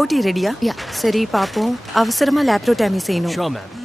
ஓடி ரெடியா Yeah. சரி பாப்போம். அவசரமா லேப்ரோடாமி செய்யணும். ஷோ மேம்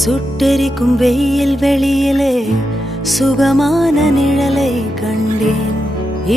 சுட்டெரிக்கும் வெயில் வெளியிலே சுகமான நிழலை கண்டேன்.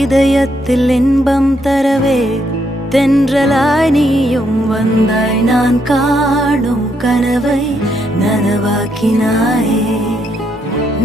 இதயத்தில் இன்பம் தரவே தென்றலாய் நீயும் வந்தாய். நான் காணும் கனவை நனவாக்கினாயே.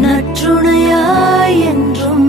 நற்றுணையாய் என்றும்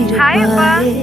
இருப்பாயே.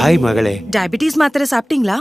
ஹாய் மகளே. டயபிட்டிஸ் மாத்திரை சாப்பிட்டீங்களா?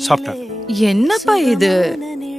சாப்பிட்டேன். என்னப்பா இது?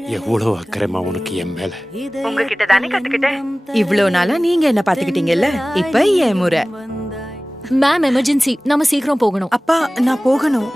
எவ்வளவு அக்கறைமா உனக்கு என் மேல? உங்ககிட்ட தானே கத்துக்கிட்டேன். இவ்ளோ நாளா நீங்க என்ன பாத்துக்கிட்டீங்கல்ல இப்ப என் முறை? மேம் எமர்ஜென்சி நம்ம சீக்கிரம் போகணும். அப்பா நான் போகணும்.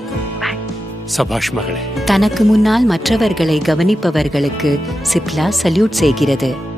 சபாஷ் மகளே. தனக்கு முன்னால் மற்றவர்களை கவனிப்பவர்களுக்கு சிப்லா சல்யூட் செய்கிறது.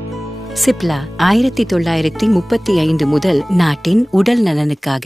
சிப்லா ஆயிரத்தி தொள்ளாயிரத்தி முப்பத்தி ஐந்து முதல் நாட்டின் உடல் நலனுக்காக.